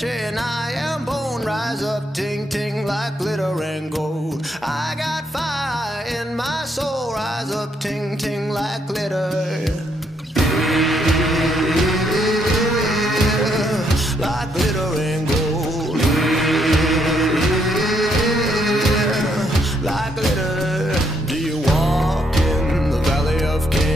and I am bone. Rise up, ting ting, like glitter and gold. I got fire in my soul. Rise up, ting.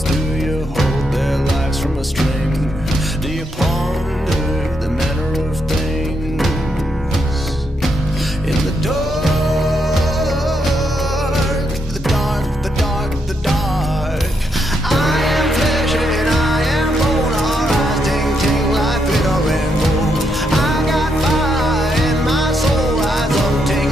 do you hold their lives from a string? Do you ponder?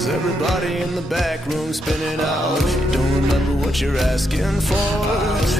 Is everybody in the back room spinning out? Don't remember what you're asking for.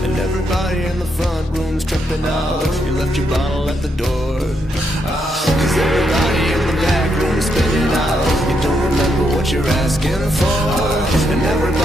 And everybody in the front room's tripping out. You left your bottle at the door. Is everybody in the back room spinning out? You don't remember what you're asking for. And everybody